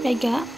Mega,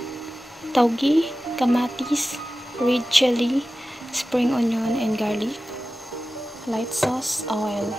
taugi, kamatis, red chili, spring onion, and garlic. Light sauce, oil.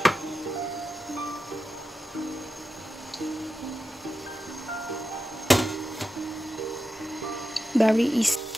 Very easy.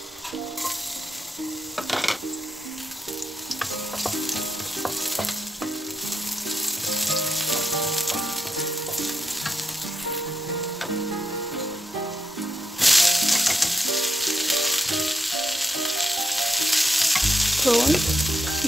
Prawn,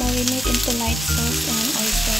marinate into light sauce and oyster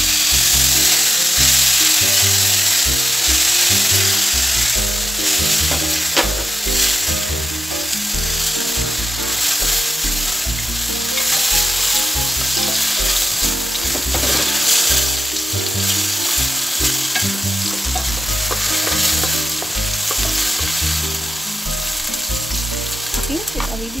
I think it's already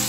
done.